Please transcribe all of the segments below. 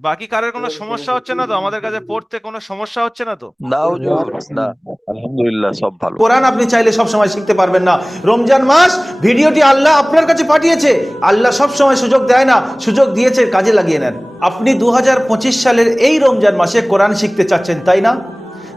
বাকি কারোর কোনো সমস্যা হচ্ছে না তো? আমাদের কাছে পড়তে কোনো সমস্যা হচ্ছে না তো? না হুজুর না। আলহামদুলিল্লাহ সব ভালো। কোরআন আপনি চাইলে সব সময় শিখতে পারবেন না। রমজান মাস ভিডিওটি আল্লাহ আপনার কাছে পাঠিয়েছে। আল্লাহ সব সময় সুযোগ দেয় না সুযোগ দিয়েছে কাজে লাগিয়ে নেন। আপনি দু হাজার পঁচিশ সালের এই রমজান মাসে কোরআন শিখতে চাচ্ছেন তাই না?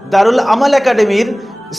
দারুল আমাল একাডেমির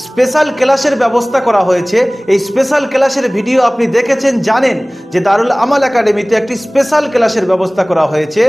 স্পেশাল ক্লাসের ব্যবস্থা করা হয়েছে। এই স্পেশাল ক্লাসের ভিডিও আপনি দেখেছেন, জানেন যে দারুল আমাল একাডেমিতে একটি স্পেশাল ক্লাসের ব্যবস্থা করা হয়েছে।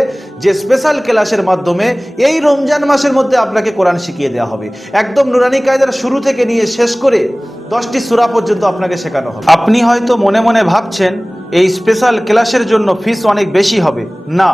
যে স্পেশাল ক্লাসের মাধ্যমে এই রমজান মাসের মধ্যে আপনাকে কোরআন শিখিয়ে দেওয়া হবে। একদম নুরানি কায়দার শুরু থেকে নিয়ে শেষ করে দশটি সুরা পর্যন্ত আপনাকে শেখানো হবে। আপনি হয়তো মনে মনে ভাবছেন, এই স্পেশাল ক্লাসের জন্য ফিস অনেক বেশি হবে। না,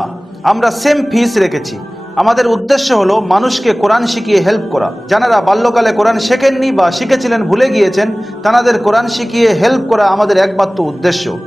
আমরা সেম ফিস রেখেছি। আমাদের উদ্দেশ্য হলো মানুষকে কোরআন শিখিয়ে হেল্প করা। যারা বাল্যকালে কোরআন শেখেননি বা শিখেছিলেন, ভুলে গিয়েছেন তাদের কোরআন শিখিয়ে হেল্প করা আমাদের একমাত্র উদ্দেশ্য।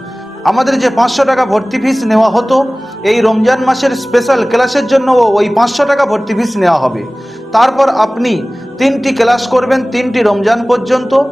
আমাদের যে পাঁচশো টাকা ভর্তি ফিস নেওয়া হতো, এই রমজান মাসের স্পেশাল ক্লাসের জন্য ওই পাঁচশো টাকা ভর্তি ফিস নেওয়া হবে। তারপর আপনি তিনটি ক্লাস করবেন, তিনটি রমজান পর্যন্ত।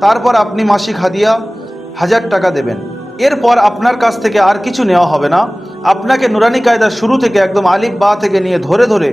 তারপর আপনি মাসিক হাদিয়া হাজার টাকা দেবেন। এরপর আপনার কাছ থেকে আর কিছু নেওয়া হবে না। আপনাকে নুরানি কায়দার শুরু থেকে একদম আলিফ বা থেকে নিয়ে ধরে ধরে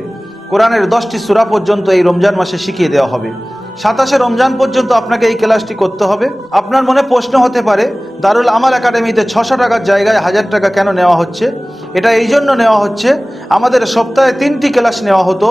কোরআনের দশটি সূরা পর্যন্ত এই রমজান মাসে শিখিয়ে দেওয়া হবে। সাতাশে রমজান পর্যন্ত আপনাকে এই ক্লাসটি করতে হবে। আপনার মনে প্রশ্ন হতে পারে, দারুল আমাল একাডেমিতে ছশো টাকার জায়গায় হাজার টাকা কেন নেওয়া হচ্ছে? এটা এই জন্য নেওয়া হচ্ছে, আমাদের সপ্তাহে তিনটি ক্লাস নেওয়া হতো।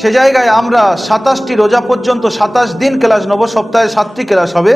সে জায়গায় আমরা সাতাশটি রোজা পর্যন্ত সাতাশ দিন ক্লাস নেব, সপ্তাহে সাতটি ক্লাস হবে।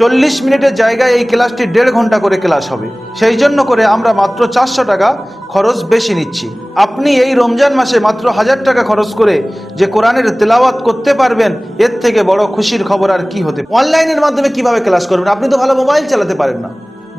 চল্লিশ মিনিটের জায়গায় এই ক্লাসটি দেড় ঘণ্টা করে ক্লাস হবে। সেই জন্য করে আমরা মাত্র চারশো টাকা খরচ বেশি নিচ্ছি। আপনি এই রমজান মাসে মাত্র হাজার টাকা খরচ করে যে কোরআনের তেলাওয়াত করতে পারবেন, এর থেকে বড় খুশির খবর আর কি হতে অনলাইনের মাধ্যমে কীভাবে ক্লাস করবেন? আপনি তো ভালো মোবাইল চালাতে পারেন না।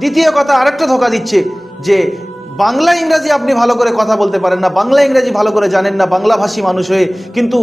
দ্বিতীয় কথা, আরেকটা ধোকা দিচ্ছে যে বাংলা ইংরাজি আপনি ভালো করে কথা বলতে পারেন না, বাংলা ইংরাজি ভালো করে জানেন না বাংলা ভাষী মানুষ হয়ে। কিন্তু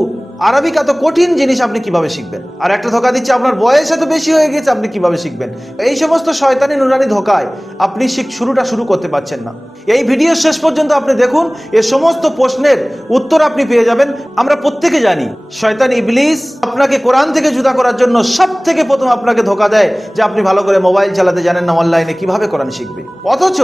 আরবিক এত কঠিন জিনিস আপনি কীভাবে শিখবেন? আর একটা ধোকা দিচ্ছে, আপনার বয়স এত বেশি হয়ে গেছে, আপনি কীভাবে শিখবেন? এই সমস্ত শয়তানি নুরানি ধোকায় আপনি শুরুটা শুরু করতে পারছেন না। এই ভিডিও শেষ পর্যন্ত আপনি দেখুন, এ সমস্ত প্রশ্নের উত্তর আপনি পেয়ে যাবেন। আমরা প্রত্যেকে জানি, শয়তান ইবলিস আপনাকে কোরআন থেকে জুদা করার জন্য সব থেকে প্রথম আপনাকে ধোকা দেয় যে আপনি ভালো করে মোবাইল চালাতে জানেন না, অনলাইনে কীভাবে কোরআন শিখবে। অথচ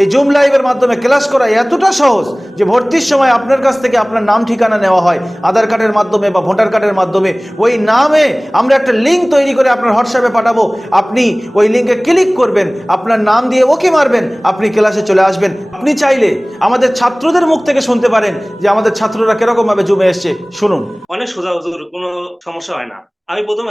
এই জুম লাইভের মাধ্যমে ক্লাস করা এতটা সহজ যে ভর্তির সময় আপনার কাছ থেকে আপনার নাম, ঠিকানা নেওয়া হয়, আধার কার্ডের মাধ্যমে বা ভোটার কার্ডের মাধ্যমে, ওই নামে আমরা একটা লিঙ্ক তৈরি করে আপনার হোয়াটসঅ্যাপে পাঠাবো। আপনি ওই লিঙ্কে ক্লিক করবেন, আপনার নাম দিয়ে ওকে মারবেন, আপনি ক্লাসে চলে আসবেন। আপনি চাইলে আমাদের ছাত্রদের মুখ থেকে শুনতে পারেন যে আমাদের ছাত্ররা কীরকম ভাবে জমে এসছে। শুনুন। অনেক সোজা হুজুর, কোনো সমস্যা হয় না। আমি প্রথমে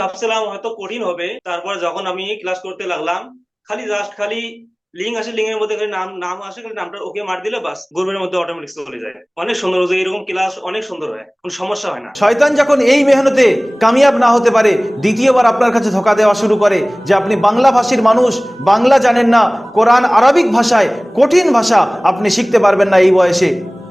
ভাবছিলাম হয়তো কঠিন হবে, তারপর যখন আমি ক্লাস করতে লাগলাম, খালি জাস্ট খালি লিঙ্ক আসে লিঙ্কের মধ্যে নাম নাম আসে নামটা ওকে মার দিলে বাস গ্রুপের মধ্যে অটোমেটিক চলে যায়। অনেক সুন্দর হুজুর এরকম ক্লাস অনেক সুন্দর হয়, কোনো সমস্যা হয় না। শয়তান যখন এই মেহনতে কামিয়াব না হতে পারে, দ্বিতীয়বার আপনার কাছে ধোকা দেওয়া শুরু করে যে আপনি বাংলা ভাষীর মানুষ, বাংলা জানেন না, কোরআন আরবিক ভাষায় কঠিন ভাষা আপনি শিখতে পারবেন না এই বয়সে।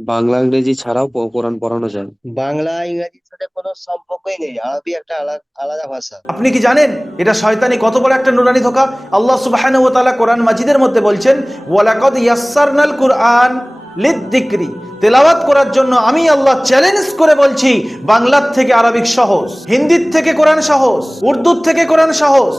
বাংলা ইংরেজি ছাড়াও প- কোরআন পড়ানো যায়। বাংলা ইংরাজির সাথে কোনো সম্পর্কই নেই আরবি একটা আলাদা আলাদা ভাষা। আপনি কি জানেন? এটা শয়তানি কত বড় একটা নুরানি ধোকা? আল্লাহ সুবহানাহু ওয়া তাআলা কোরআন মাজিদের মধ্যে বলছেন ওয়ালাকাদ ইয়াসসারনাল কুরআন লিদ্দিকরি। তেলাওয়াত করার জন্য আমি আল্লাহ চ্যালেঞ্জ করে বলছি বাংলার থেকে আরবিক সহজ হিন্দির থেকে কোরআন সহজ উর্দুর থেকে কোরআন সহজ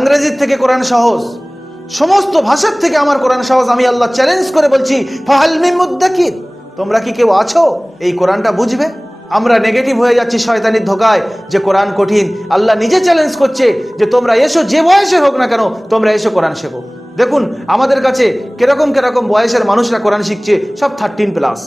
ইংরেজির থেকে কোরআন সহজ সমস্ত ভাষার থেকে আমার কোরআন সহজ। আমি আল্লাহ চ্যালেঞ্জ করে বলছি ফাহাল মিন মুদ্দাকির। তোমরা কি কেউ আছো? এই কোরআনটা বুঝবে? আমরা নেগেটিভ হয়ে যাচ্ছি শয়তানির ধোকায় যে কোরআন কঠিন। আল্লাহ নিজে চ্যালেঞ্জ করছে যে তোমরা এসো যে বয়সে হোক না কেন তোমরা এসো কোরআন শেখো। দেখুন আমাদের কাছে কীরকম কীরকম বয়সের মানুষরা কোরআন শিখছে সব থার্টিন প্লাস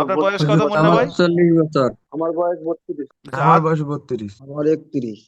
আপনার বয়স কত মুন্না ভাই? চল্লিশ বছর। আমার বয়স বত্রিশ। আমার বয়স বত্রিশ। আমার একত্রিশ।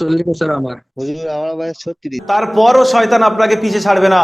চল্লিশ বছর আমার। হুজুর আমার বয়স ছত্রিশ। তারপরও শয়তান আপনাকে পিছে ছাড়বে না।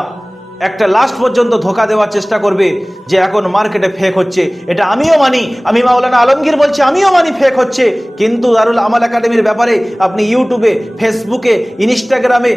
একটা লাস্ট পর্যন্ত ধোকা দেওয়ার চেষ্টা করবে যে এখন মার্কেটে ফেক হচ্ছে। এটা আমিও মানি। আমি মাওলানা আলমগীর বলছি, আমিও মানি ফেক হচ্ছে। কিন্তু দারুল আমাল একাডেমির ব্যাপারে আপনি ইউটিউবে ফেসবুকে ইনস্টাগ্রামে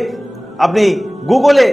আপনি গুগলে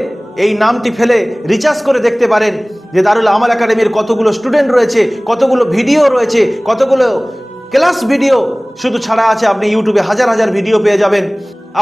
এই নামটি ফেলে রিচার্জ করে দেখতে পারেন যে দারুল আমাল একাডেমির কতগুলো স্টুডেন্ট রয়েছে, কতগুলো ভিডিও রয়েছে, কতগুলো ক্লাস ভিডিও শুধু ছাড়া আছে। আপনি ইউটিউবে হাজার হাজার ভিডিও পেয়ে যাবেন।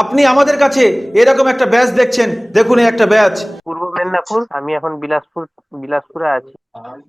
আপনি আমাদের কাছে এরকম একটা ব্যাচ দেখছেন। দেখুন একটা ব্যাচ মেদিনীপুর আমি এখন বিলাসপুর বিলাসপুরে আছি।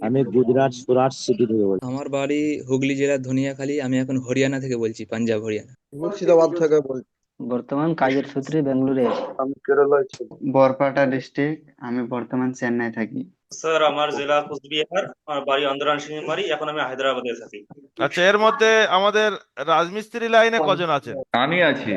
আমি গুজরাট সুরাট সিটি থেকে বলছি। আমার বাড়ি হুগলি জেলার ধনিয়াখালী আমি এখন হরিয়ানা থেকে বলছি পাঞ্জাব হরিয়ানা। মুর্শিদাবাদ থেকে বলছি। বর্তমান কাজের সূত্রে বেঙ্গালুরে আছি আমি কেরালায় বরপাটা ডিস্ট্রিক্ট আমি বর্তমান চেন্নাই থাকি। স্যার আমার জেলা কুচবিহার আমার বাড়ি অন্দরান সিংমারি এখন আমি হায়দ্রাবাদে থাকি। আচ্ছা এর মধ্যে আমাদের রাজমিস্ত্রি লাইনে কজন আছেন? আমি আছি।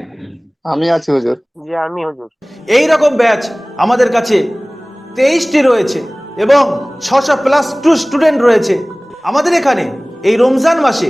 আমি আছি হুজুর। যে আমি হুজুর। এই রকম ব্যাচ আমাদের কাছে তেইশটি রয়েছে এবং ছশো প্লাস টু স্টুডেন্ট রয়েছে। আমাদের এখানে এই রমজান মাসে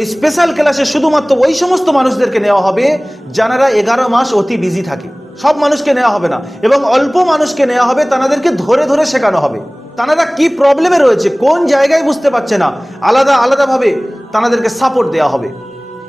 এই স্পেশাল ক্লাসে শুধুমাত্র ওই সমস্ত মানুষদেরকে নেওয়া হবে যারা এগারো মাস অতি বিজি থাকে। সব মানুষকে নেওয়া হবে না। এবং অল্প মানুষকে নেওয়া হবে তাদেরকে ধরে ধরে শেখানো হবে। তারা কি প্রবলেমে রয়েছে, কোন জায়গায় বুঝতে পারছে না, আলাদা আলাদাভাবে তাদেরকে সাপোর্ট দেওয়া হবে।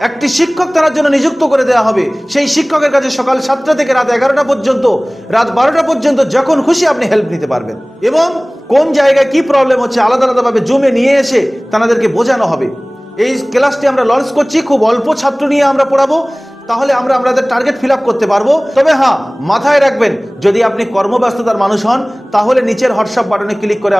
একটি শিক্ষক তার জন্য নিযুক্ত করে দেওয়া হবে। সেই শিক্ষকের কাছে সকাল সাতটা থেকে রাত এগারোটা পর্যন্ত, রাত বারোটা পর্যন্ত যখন খুশি আপনি হেল্প নিতে পারবেন। এবং কোন জায়গায় কি প্রবলেম হচ্ছে আলাদা আলাদাভাবে জমে নিয়ে এসে তাদেরকে বোঝানো হবে। এই ক্লাসটি আমরা লঞ্চ করছি, খুব অল্প ছাত্র নিয়ে আমরা পড়াবো। তাহলে আমরা আমাদের টার্গেট ফিল করতে পারব। তবে হ্যাঁ মাথায় রাখবেন, যদি আপনি কর্মব্যস্ততার মানুষ হন, তাহলে নিচের হোয়াটসঅ্যাপ বাটনে ক্লিক করে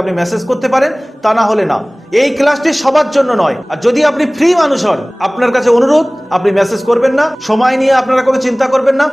আপনি মেসেজ করতে পারেন, তা না হলে না। এই ক্লাসটি সবার জন্য নয়। আর যদি আপনি ফ্রি মানুষ হন, আপনার কাছে অনুরোধ, আপনি মেসেজ করবেন না, সময় নিয়ে আপনারা কোনো চিন্তা করবেন না,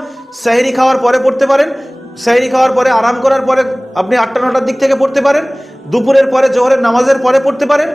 সেহরি খাওয়ার পরে পড়তে পারেন, সেহরি খাওয়ার পরে, আরাম করার পরে আপনি আটটা, নটার দিক থেকে পড়তে পারেন, দুপুরের পরে, জোহরের নামাজের পরে পড়তে পারেন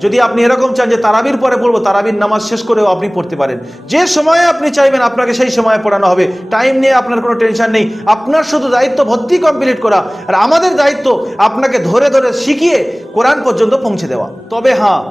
যদি আপনি এরকম চান যে তারাবির পরে পড়ব, তারাবির নামাজ শেষ করেও আপনি পড়তে পারেন। যে সময়ে আপনি চাইবেন আপনাকে সেই সময়ে পড়ানো হবে। টাইম নিয়ে আপনার কোনো টেনশন নেই। আপনার শুধু দায়িত্ব ভর্তি কমপ্লিট করা। আর আমাদের দায়িত্ব আপনাকে ধরে ধরে শিখিয়ে কোরআন পর্যন্ত পৌঁছে দেওয়া। তবে হ্যাঁ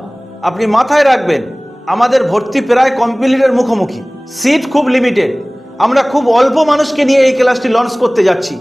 আপনি মাথায় রাখবেন, আমাদের ভর্তি প্রায় কমপ্লিটের মুখোমুখি। সিট খুব লিমিটেড আমরা খুব অল্প মানুষকে নিয়ে এই ক্লাসটি লঞ্চ করতে যাচ্ছি।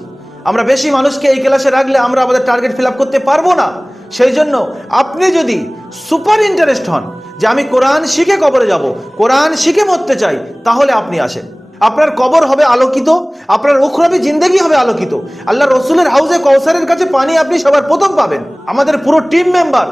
আমরা বেশি মানুষকে এই ক্লাসে রাখলে আমরা আমাদের টার্গেট ফিল করতে পারব না। সেই জন্য আপনি যদি সুপার ইন্টারেস্ট হন যে আমি কোরআন শিখে কবরে যাব, কোরআন শিখে মরতে চাই, তাহলে আপনি আসেন। আপনার কবর হবে আলোকিত, আপনার উখরাবি জিন্দেগি হবে আলোকিত। আল্লাহ রসুলের হাউসে কৌসারের কাছে পানি আপনি সবার প্রথম পাবেন। আমাদের পুরো টিম মেম্বার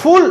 ফুল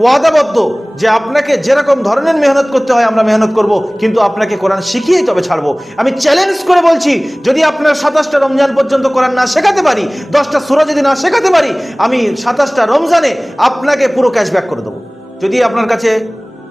ওয়াদাবদ্ধ যে আপনাকে যেরকম ধরনের মেহনত করতে হয় আমরা মেহনত করব, কিন্তু আপনাকে কোরআন শিখিয়েই তবে ছাড়বো। আমি চ্যালেঞ্জ করে বলছি, যদি আপনার সাতাশটা রমজান পর্যন্ত কোরআন না শেখাতে পারি, দশটা সুরা যদি না শেখাতে পারি, আমি সাতাশটা রমজানে আপনাকে পুরো ক্যাশব্যাক করে দেবো। যদি আপনার কাছে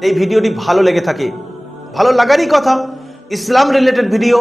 এই ভিডিওটি ভালো লেগে থাকে, ভালো লাগারই কথা, ইসলাম রিলেটেড ভিডিও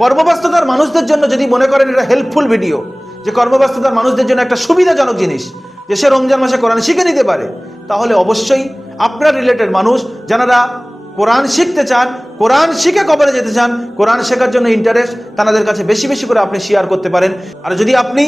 কর্মব্যস্ততার মানুষদের জন্য যদি মনে করেন এটা হেল্পফুল ভিডিও যে কর্মব্যস্ততার মানুষদের জন্য একটা সুবিধাজনক জিনিস, যে সে রমজান মাসে কোরআন শিখে নিতে পারে তাহলে অবশ্যই আপনার রিলেটেড মানুষ যারা কোরআন শিখতে চান, কোরআন শিখে কবরে যেতে চান, কোরআন শেখার জন্য ইন্টারেস্ট তাদের কাছে বেশি বেশি করে আপনি শেয়ার করতে পারেন। আর যদি আপনি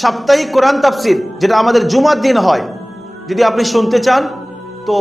সাপ্তাহিক কোরআন তাফসির, যেটা আমাদের জুমার দিন হয়, যদি আপনি শুনতে চান, তো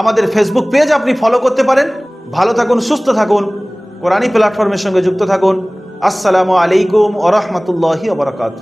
আমাদের ফেসবুক পেজ আপনি ফলো করতে পারেন। ভালো থাকুন, সুস্থ থাকুন কোরআনী প্ল্যাটফর্মের সঙ্গে যুক্ত থাকুন। আসসালামু আলাইকুম ওরহমতুল্লাহি ওবরাকাত